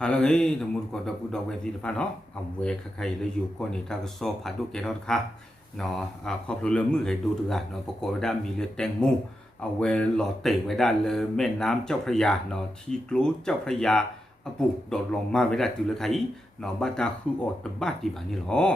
ဟာလကေတမှုကောတော့ပူတော့ဝဲစီတဖာနော်အဝဲခခိုင်လေယူကောနေတာကစောဖာဒုကေတော့တခါနော်အခေါပလိုလမှုလေဒူတကနော်ပကောဒါမီလေတန်မူအဝဲလော်တေဝဲဒါလေမဲน้ำเจ้าพระยาနော်ထီကလိုเจ้าพระยาအပူဒေါ်လော်မာဝဲဒါတူလခိုင်နော်ဘတာခုအော်တဘတ်ဒီပါနီလော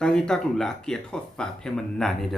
တာဂီတက်လူလာကေထော့ဖာဖဲမနာနေဒ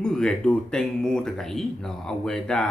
မှုရေဒူတန်မူတခိုင်နော်အဝဲဒါ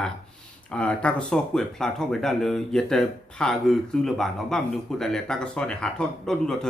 အာတကဆော့ကွေဖလာထော့ဝဲဒါလေရတဲ့ဖာဂူသူလဘာနော်ဘာမနုခုတယ်လေတကဆော့နေဟာထော့တော့ဒူတော့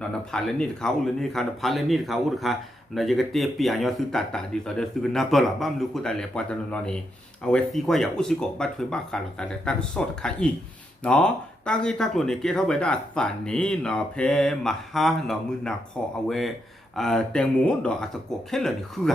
နော်နဖာလနေတခါဦးလနေခါနဖာလနေတခါဦးတခါနရကတေပီအညောစုတတာဒီတော့စုကနာပလာဘာမနုခုတယ်လေပတ်တယ်နော်နေအဝဲစီခွာရဦးစီကောဘတ်ထွေဘခါလာတယ်တကဆော့တခါဤနော်တာဂေတက်လို့နေကေထော့ဝဲဒါစာနေနော်ဖဲမဟာနော်မုနာခေါ်အဝဲအာတန်မိုးတော့အစကောခဲလနေခူက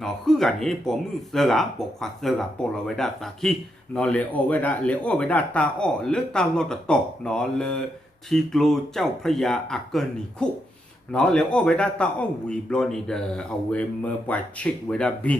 နော်ခုကနေပေါ်မှုစကပေါ်ခွာစကပေါ်လဝဒတာခီနော်လေအဝဒလေအဝဒတာအောလေတာလော့တော့နော်လေတီကလိုကြောက်ဖရာအကနီခုနော်လေအဝဒတာအဝီဘလော်နီဒအဝဲမပွားချစ်ဝဒဘီ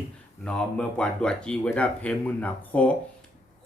နော်မပွားတွားကြီးဝဒဖဲမှုနာခေါ်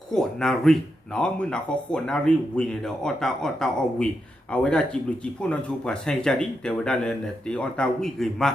ခေါ်နာရီနော်မှုနာခေါ်ခေါ်နာရီဝီနေတော့အော်တာအော်တာအဝီအဝဒကြည့်လို့ကြည့်ဖို့နော်ချိုးပွားဆိုင်ကြဒီတေဝဒလည်းတေအော်တာဝီဂိမာ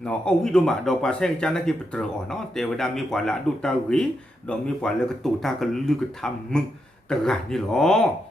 no au wi do ma do pa se cha na ki patro o no te wa da mi kwa la do ta wi do mi kwa la ka to ta ka lu ka tham mu ta ga ni lo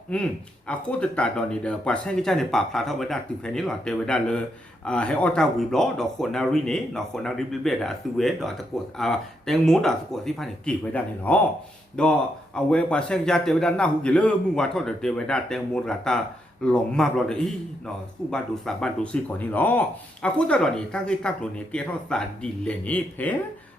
um a ko ta ta do ni da pa se cha ne pa pha tha wa da tu phe ni lo te wa da le a he o ta wi blo do kho na ri ni no kho na ri bi be da tu we do ta ko a teng mo da ko si pha ni ki wa da ni lo do a we pa se cha te wa da na hu ki le mu wa tho de te wa da teng mo ra ta หลงมากเราเลยอีเนาะสู้บ้านดูสาบ้านดูซื้อของนี่เนาะอาคุณตลอดนี่ทั้งที่ทักหลุนี่เกี่ยวกับสาดินเลยนี่เพ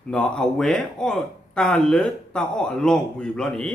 เนาะเอาเวอ้อตาเลิศตาอ้อลองวีบแล้วนี่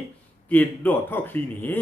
เกิดดอดท่อคลีนี่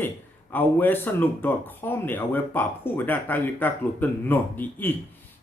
เอาเวสนุกดอทคอมเนี่ยเอาเวป่าพูดได้ตาอีตักหลุดตึนหนอดีอี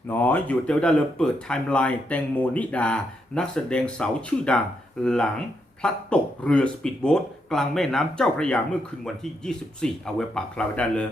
เนาะอยู่เตียวได้เลยเปิดไทม์ไลน์แตงโมนิดา นักแสดงสาวชื่อดังหลัง พลัดตกเรือสปีดโบ๊ทกลางแม่น้ำเจ้าพระยาเมื่อคืนวันที่ 24 เอาไว้ปากพลาวได้เลย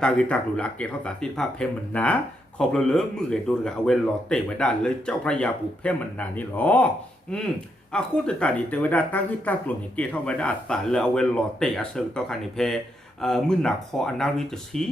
ตากิตาดูลาเกเขาสาธิตภาพเพมันนะขอบเลยเลยมือโดนกับเอาไว้รอเตะไว้ได้เลยเจ้าพระยาปูเพมันนานี่หรอ อืมอาคูตตาดีเตวดาตากิตากลุ่มเนี่ยเกเท่าไว้ได้สารเลยเอาไว้รอเตะอเซอร์ต่อคันในเพมือหนักคออนาริตซี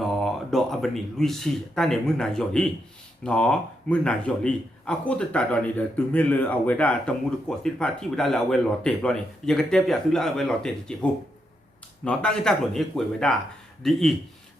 นอดออับนิลุยซีตาเนี่ยมือหนาหยอลีနော်มือหนาหยอลี အခုတတတော်နေတဲ့သူမေလအဝေဒတမှုကိုစစ်ဖာတိဝဒလာဝဲလော်တေဘလောနေရကတဲ့ပြသူလာဝဲလော်တေတိဖို့နော်တန်းတက်လို့နေကိုဝေဒဒီအီ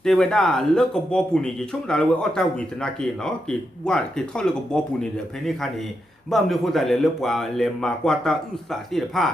တေဝဒလကဘောပူနေချုံလာဝဲအော်တာဝီတနာကေနော်ကေဝါကေထောလကဘောပူနေတယ်ဖဲနေခါနေဘမ်နေခိုတာလေလပွာလေမာကွာတာဥစာတိဖာ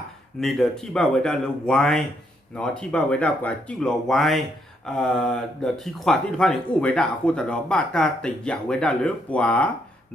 နေတဲ့တိဘဝေဒလဝိုင်းနော်တိဘဝေဒကွာကျူလောဝိုင်းအာဒီခွာတိဖာနေဥဝေဒအခုတတော်ဘာတာတရဝေဒလေပွာ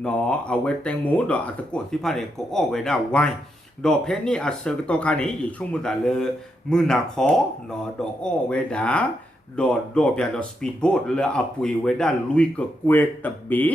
နော်အဝဲတန်မိုးတော့အတကောစီဖာနေကိုအော်ဝဲဒါဝိုင်းတော့ဖဲနေအစကတော့ခါနေရေချုံမတာလေမူနာခေါ်နော်တော့အော်ဝဲဒါတော့တော့ပြတော့ speed boat လေအပွေဝဲဒါလူကကွဲတဘေ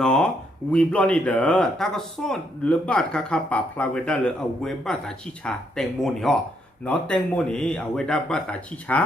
နော်ဝီဘလော့နေတဲ့တာကစောလဘတ်ခါခါပါဖလာဝဲဒါလေအဝဲဘတ်တာချိချာတန်မိုးနေဟောနော်တန်မိုးနေအဝဲဒါဘတ်တာချိချာ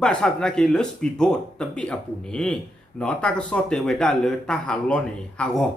ဘတ်ဆတ်နာကေလေ speed boat တဘေအပူနေ နော်တာကစောတေဝဲဒါလေတာဟာလောနေဟာကော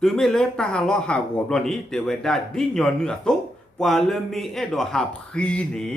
သူမေလေတာဟာလောဟာကောဘလောနီတေဝဲဒါဒီညောနုအသုပွာလမီအဲ့တော့ဟာဖခီနေ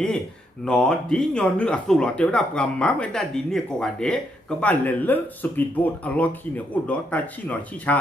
နော်ဒီညောနုအသုလောတေဝဒါပကမဝဲဒါဒီနေကောကတဲ့ကပလေလေစပီဒ်ဘိုတ်အလောခီနေဥဒေါ်တာချီနော်ချီချာ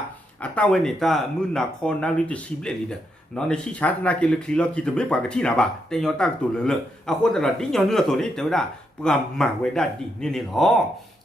အတဝဲနေတာမုနာခေါ်နာလီတစီဘလေလီတဲ့နော်နေရှိချာတနာကေလခလီလောကီတမေပါကတိနာပါတင်ယောတက်တူလလအခုတရဒီညောနုဆိုလေတေဝဒါပကမဝဲဒါဒီနေနေနော်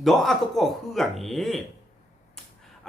ဒေါ်အတကောခူကနေ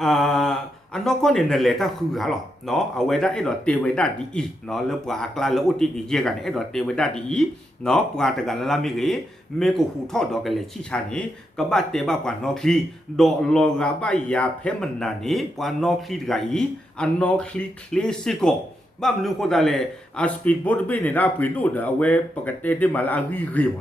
အာအနောကနေနလေတာခူဟာလောနော်အဝေဒအဲ့တော့တေဝေဒဒီအီနော်လပွာအကလာလောတိဒီဂျေကနေအဲ့တော့တေဝေဒဒီအီနော်ပွာတကလလာမီကေမေကိုဟူထော့တော့ကလေချိချာနေကပတ်တေဘကွာနော်ခလီဒေါ်လောဂါဘယာဖဲမနာနေပွာနော်ခလီတကအီအနော်ခလီကလေစစ်ကိုဘာမလို့ခေါ်တယ်လေအစပီဒ်ဘိုတ်ဘေးနေတာပွေလို့ဒါအဝဲပကတဲ့တေမလာအဂီဂီမ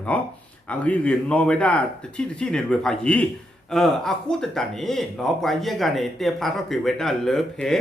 နော် အဂိဂေနော်ဝေဒတတိတတိနေလွယ်ဖာကြီးအာအခုတတနေနော်ပွာရက်ကနေတေဖလာတော့ကေဝေဒလေဖဲ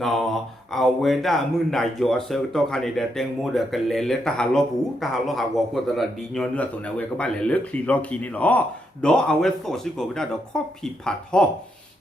နော်အဝေဒမှုနာယောဆတော့ခနေတဲ့တန်မိုးတဲ့ကလေလေတဟာလောဘူးတဟာလောဟာကောကိုတရဒီညောနွတ်ဆိုနေဝေကပါလေလေခလီလောခီနေနော်ဒေါ်အဝေသောစီကိုဝေဒတော့ကော်ဖီဖတ်ဟော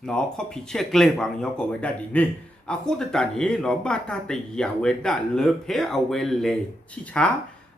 နော်ကော်ဖီချက်ကလေးပါညောကိုဝေဒဒီနေအခုတတနေနော်ဘာတာတရဝေဒလေဖဲအဝေလေချီချာ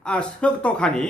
အဆတော့ခနေ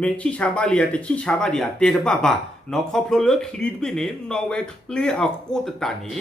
မေချိချာပါလီယာတချိချာပါဒီယာတေတပပါနော်ခေါဖလိုလခလီဒဘိနေနော်ဝဲကလေအကိုတတနေ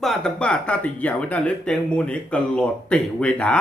ဘာတဘာတတရဝဒလေတန်မိုနေကလော်တေဝေဒာ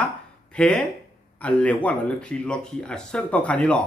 ဖဲအလေဝလာလခလီလော်ခီအဆတ်တော့ခါနီလော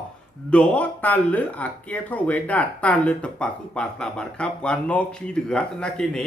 ဒေါ်တာလေအကေထောဝေဒာတာလေတပခုပါတာဘာခပ်ဝါနော်ခလီဒဂတ်နာကေနေ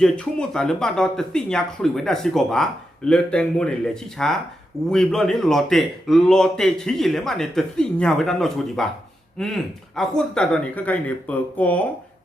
ဂျေချုမတာလေဘာတော့တသိညာခလီဝေဒာစီကောပါလေတန်မိုနေလေချိချာ ဝေဘလော့လေလော်တေလော်တေချီကြီးလေမနဲ့တသိညာဝေတာနော်ချိုဒီပါอืมအခုတတနေခက်ခိုင်နေပကော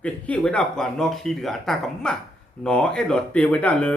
ကဟိဝေတာပါနော်ခီဒီကအတကမနော်အဲ့တော့တေဝေတာလေ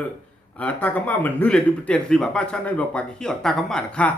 အတကမမနုလေဒီပတေစီပါပါချနိုင်တော့ပါကဟိအတကမတခါ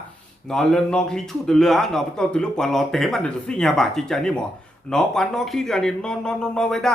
နော်လနော်ခီချုတလေအနော်ပတော်တလေပါလော်တေမနဲ့တသိညာပါချီချာနေမော်နော်ပန်နော်ခီဒီကနေနော်နော်နော်ဝေတာ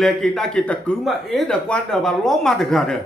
လေကေတာကေတကူမအေးတကွာတပါလောမတခါတဲ့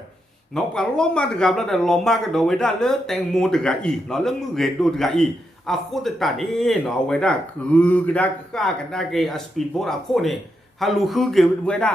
နော်ပလောမတခါဘလတဲ့လောမကတော့ဝဒလေတဲမိုတခါဤနော်လေမှုရေဒိုတခါဤအခုတတနေနော်ဝဒကူကဒါကကဒါကေအစပီဒဘောအခုနေဟာလူခုကေဝဒ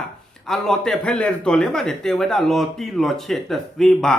အလောတေဖဲလေတော်လေမတဲ့တေဝဒလောတီလောချက်တသေးပါ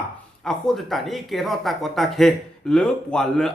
အခုတတနေကေရောတကတခဲလေပွာလေ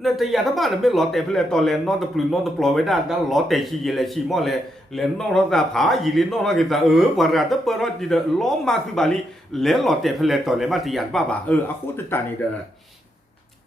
เนี่ยแต่ยาถ้าบ้านไม่หลอแต่เพลตอนแลนนอนตะปลุนนอนตะปลอยไว้ด้านด้านหลอแต่ชีเยลชีมอแลแลนนอนรอตาผายีลินนอนรอกิตาเออวาราตะเปรอดิเดล้อมมาคือบาลีแลหลอแต่เพลตอนแลมาติยานป้าบ่าเอออะโคตะตานี่เด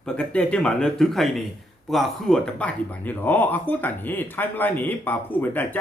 ปกติที่มาเลตึกไข่นี่ปลาคือตะบ้าดิบานี่หรออะโคตะนี่ไทม์ไลน์นี่ป้าพูดไว้ได้ใจ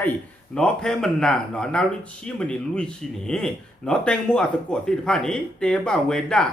เนาะแพ้มันน่ะเนาะนาริชีมันนี่ลุยชีนี่เนาะแตงโมอัตะกอติตะพานี่เตบ้าเวด้า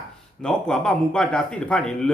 เนาะปลาบ้ามูบ้าดาติตะพานี่เล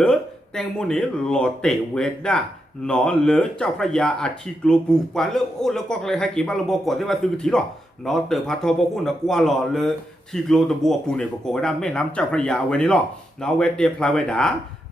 แตงโมเนหล่อเตเวดาหนอเลอเจ้าพระยาอาทิโกลปูปาเลโอ้แล้วก็เลยให้กี่บ้านเราบอกก่อนที่ว่าซื้อทีหรอเนาะเตอพัททอพคุณนะกว่าหล่อเลอทีโกลตะบัวปูเนี่ยบอกว่านแม่น้ำเจ้าพระยาเวนี่หรอเนาะเวเตพลาเวดา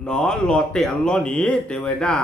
เนาะหล่อเตอลลอนี้เตเวดา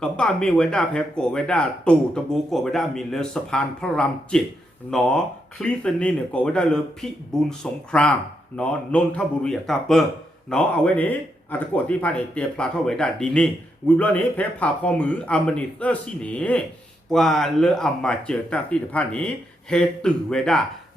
กับบ้านมีเวดาแพโกเวดาตู่ตะบูโกเวดามีเลอสะพานพระรามจิตเนาะคลีสนี่เนี่ยโกเวดาเลอพิบูลสงครามเนาะนนทบุรีตาเปอร์เนาะเอาไว้นี้ အတကောတိဖာနေတေဖလာထောဝေဒဒီနေဝီဘလနေဖဲဖာဖော်မှုအမနီသစီနေပွာလေအမချေတတိတဖာနေဟေတူဝေဒ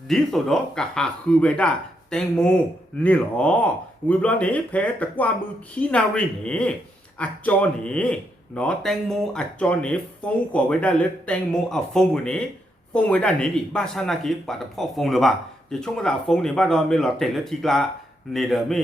ဒီဆိုတော့ကဟာခူဝေဒတဲငမိုနေလောဝီဘလနေဖဲတကွာမှုခီနာရိနေအကျော်နေနော်တဲငမိုအကျော်နေဖုန်းခေါ်ဝေဒလေတဲငမိုအဖုန်းဝင်နေဖုန်းဝေဒနေဒီဘာသာနာကေပါတဖော့ဖုန်းလပါဒီချုံမတာဖုန်းနေဘာတော့မေလောတဲလက်တီကလာနေတယ်မေ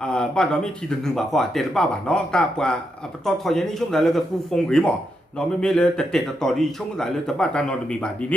啊，把咱们提的能把话带着爸爸，那大把啊，到讨厌你兄弟那个古风为嘛？那没没了，得带着到底兄弟了，得把咱那的没办的呢？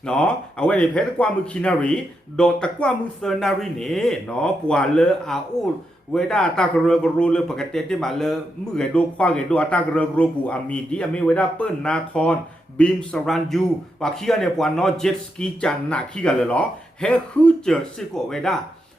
那啊，为了拍的瓜木去那里，到的瓜木是那里呢？那不完了啊哦。ဝေဒာတာကရဂရုလပကတေတေမလမုဂေဒိုခွာဂေဒိုအတာကရဂရုပူအမီဒီအမီဝေဒာပန်နာခွန်ဘီမ်စရန်ယူဝါခိယနေပွာနောဂျက်စကီချန်နာခိကလလောဟေခူချစစ်ကိုဝေဒာ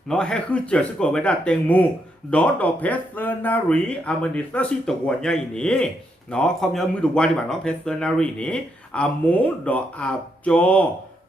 နော်ဟဲခူချာစစ်ကိုဝေဒာတင်မူဒေါ်တော်ဖက်ဆာနာရီအမနီသစီတကွာညိုင်နေနော်ခေါမျိုးမှုတော့ဝါဒီပါနော်ဖက်ဆာနာရီနေအမိုးဒေါ်အချော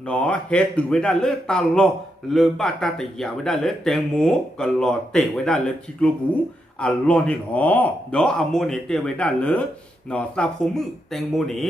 နော်ဟဲတူဝေဒလေတာလောလေဘတာတရဝေဒလေတဲမိုကလောတေဝေဒလေချီကလိုဘူးအလောနေနော်ဒေါ်အမိုးနေတေဝေဒလေနော်သဖုံမှုတဲမိုနေ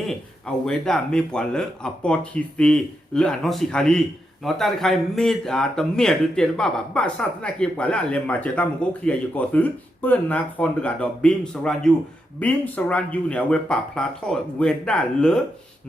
အဝေဒမေပွာလေအပေါ်တီစီလေအနောစီခါလီ နော်တာခိုင်မေတာတမေဒတေဘာဘာဘာစတ်နာကေပွာလာလေမာချေတာမကိုခီယကိုသူเปิ้นนาคอนดကတော့ beam surround you beam surround you เนี่ยเวปะพลาทอเวดาเล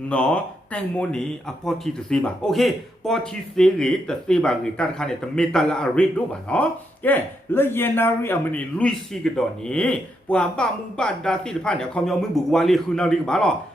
เนาะแตงโมนี่อพอทีตซีบาโอเคพอทีซีรีตซีบารีตัดคันเนี่ยตเมตาลาริดูบาเนาะแกเลเยนารีอมนี่ลุยซีกดอนี่ปวาบะมุบะดาซีตพะเนี่ยคอมยอมึงบุกวาลีคือนารีกบาลอปวาบะมุบะด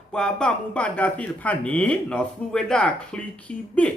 าซีตพะนี่เนาะ ซูเวดาคลิคีบิ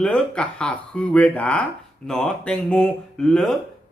เลกะหาคือเวดาเนาะแตงโมเล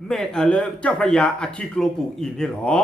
မဲအလေเจ้าพระยาอาทิกโลปูอีนี่หรอ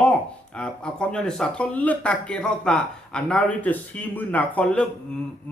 อ่าความยอดในสัตว์ทอเลตาเกทอตาอนาริตซีมือนาคอนเล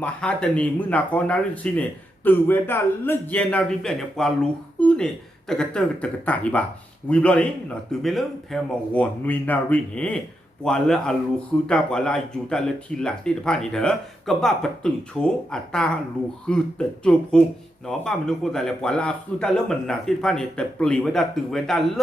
มหาตนีมือนาคอนนาริซีเนี่ยตือเวดาเลเยนาริเปเนี่ยกว่าลูฮือเนี่ยตะกะเตตะกะตาดีบ่าวีบลอนี่เนาะตือเมเลแพมวอนนุยนาริเนี่ย ပွာလအလူခူတာပွာလာယူတာလက်ထီလာတိတဖာနေတယ်ကဘပတုချိုအတာလူခူတချိုဖုံနော်ဘာမလို့ကိုတာလဲပွာလာခူတာလမနာတိတဖာနေတပလီဝဒတူဝဒလ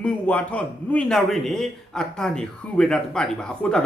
မူဝါထောနွိနာရိနေအတာနေခူဝဒတပဒီပါအခုတော့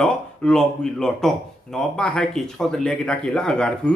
လော်ပီလော်တော့နော်ဘာဟိုက်ကချောတလဲကတာကေလာအဂါဖူ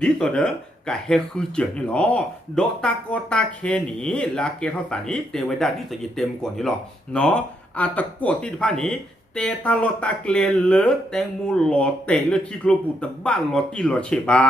ဒီတော့တဲ့ကဟဲခူးကျနေလောဒေါတာကောတာခဲနီလာကေထောတာနီတေဝဒတိတရေတေမကောနီလောနော်အတကောတိတဖာနီ เตทาลอตาเกลเลแตงมูหลอเตเลที่โคลปูตะบ้านหลอตีหลอเชบา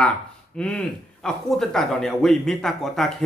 อืมอะคูตะตาตอนเนี่ยเวยมิตากอตาเค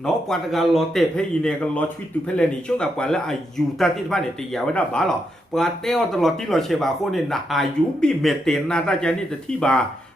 เนาะปาตกาหลอเตเพอีเนี่ยก็หลอชุยตุเพเลนี่ช่วงตะปาละอายุตาติบ้านเนี่ยเตยาวะนะบาหลอปาเตอตลอตีหลอเชบาโคเนี่ยนะอายุบิเมเตนาตาจานี่ตะที่บา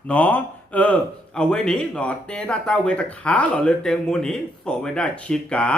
เนาะเออเอาไว้นี่เนาะเตดาตาเวตะขาหลอเลแตงมูนี่สอเวดาชิกา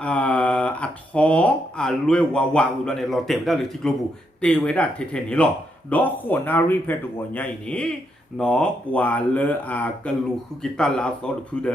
อาอัดหออาลวยวาวาอุดรเนี่ยเราเต็มได้เลยที่กลุ่มเตเวดาเทเทนี่หรอดอกโคนารีเพตุกอนใหญ่นี่เนาะปวาเลอากลูคุกิตาลาสอดพูเด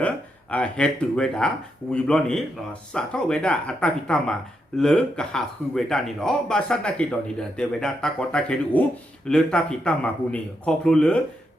อาเฮตุเวดาวีบลอนี่เนาะสาทเวดาอัตตาพิตามาเลกะหาคือเวดานี่เนาะบาสันนาเกดอนี่เดเตเวดาตากอตาเคดูเลตาพิตามาฮูนี่คอพลูเล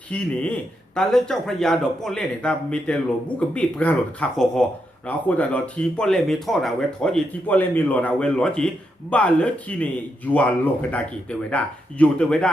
ที่นี่ตาเลเจ้าพระยาดอกป้อเล่เนี่ยตาเมเตโลบุกบิปกาโลคาคอคอ 然后者到提不来没套那位套起，提不来没落那位落起，把了起呢有啊落个大起对不对？有对不对？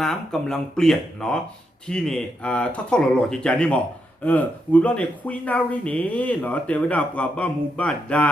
น้ำกำลังเปลี่ยนเนาะที่นี่อ่าท่อทอหล่อหล่อจริงนี่มองเออวิบล้อเนี่ยคุยนารีนี่เนาะแต่เวลาปลาบ้ามูบ้าดา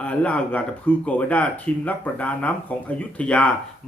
อาลากาตพือกวดาทีมนักประดาน้ำของอยุธยา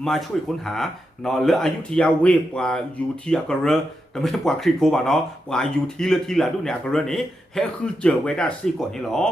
มาช่วยค้นหาเนาะแล้วอยุธยาเวกว่าอยู่ที่อักเรแต่ไม่กว่าคริโพบ่าเนาะกว่าอยู่ที่ละที่ละดูเนี่ยอักเรนี่เฮคือเจอเวดาซีก่อนนี่หรอ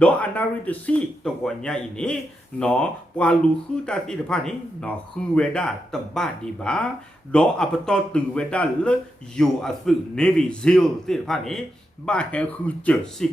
ดออนาริตซีตก่อนใหญ่นี่เนาะกว่าลูคือตาติตพานี่เนาะคือเวดาตบ้าดีบาดออัปตอตือเวดาเลอยู่อสึเนวิซิลติตพานี่ ba he khu che si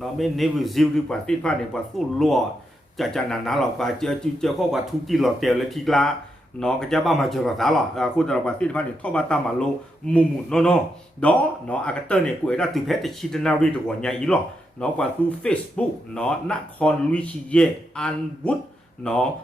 ko we da ni no no me ne vu ziu ri pa ti pa ne pa su lo cha cha na na lo pa che chu che kho pa thu ti lo te le ti kla no ka ja ba ma che ro da lo khu da pa ti pa ne tho ba ta ma lo mu mu no no do no a ka te ne ku e da tu phe te chi na ri to nya i lo no pa tu facebook no na kon lui chi ye an wood no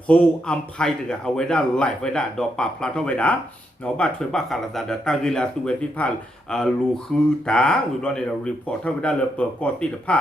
โพอัมไพตกะเอาไว้ได้ไลฟ์ไว้ได้ดอกปาพลาทไว้ได้เนาะบัดถวยบักคาลาดาตากิลาสุเวติพาอ่าลูคือตาวิบลอนเนี่ยรีพอร์ตเท่าไว้ได้เลยเปิดกอติดพา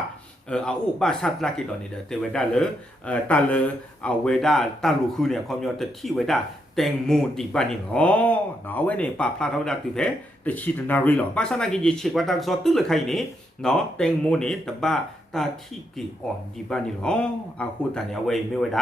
เออเอาอุบาชัดลักกิตอนนี้เด้อเตไว้ได้เลยเอ่อตาเลยเอาไว้ได้ตาลูคือเนี่ยคอมยอตที่ไว้ได้แตงโมดิบันนี่เนาะเนาะไว้เนี่ยปาพลาเท่าได้ติเพตะชีตนารีหรอปาสนากิจิเชกว่าตังซอตึเลยใครนี่เนาะแตงโมนี่ตะบ้าตาที่กีอ่อนดิบันนี่หรออาคูตาเนี่ยไว้ไม่ไว้ได้ มือเรดูเนาะแล้วก็จอดเตียดกะเนาะเอาไว้หล่อเตะไว้ได้เลยที่กลู တာတိကေအောဒီပါနေလောအခုတန်ရဝဲမေဝဒ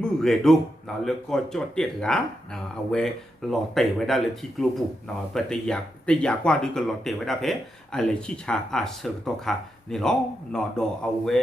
မှုရေဒုနော်လကောကြော့တက်ရာနော်အဝဲလော်တဲ့ဝဲဒါလေတိကလိုပူနော်ပတယတယကွာဒုကလော်တဲ့ဝဲဒါဖဲအလေချိချာအဆရတော့ခါနေလောနော်တော့အဝဲ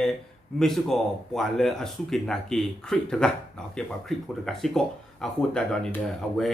မေစကောပွာလေအစုကေနာကေခရစ်တကနော်ကေပွာခရစ်ဖို့တကစိကောအခုတန်တော်နေတဲ့အဝဲ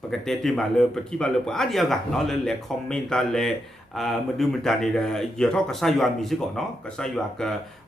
ပကတဲ့တိမာလေပတိပါလေပွာအဒီယာကနော်လေလေ comment တာလေ ลยปฏิบัติเลยปะอาเดียกะเนาะเลยแลคอมเมนต์ตาเลยအာမဒုမတာနေတဲ့ရတော့ကဆာယွာမီစကောနော်ကဆာယွာက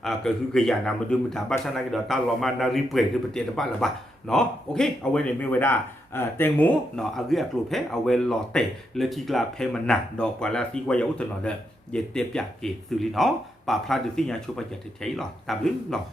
အာကဟုကရနာမဒုမတာပါစနာကတော့တာလောမနာရီပရေဒီပတေတပါလပါနော်โอเคအဝဲနေမေဝဒါအဲတန်မိုနော်အဂိအကလိုဖဲအဝဲလော်တေလေတီကလာဖဲမနာတော့ပွာလာစီကွာရုတ်တော်တဲ့ရတေပြကေသူလီနော်ပါဖလာဒူစီညာချိုပကြတဲ့ထဲလောတာဘလူလော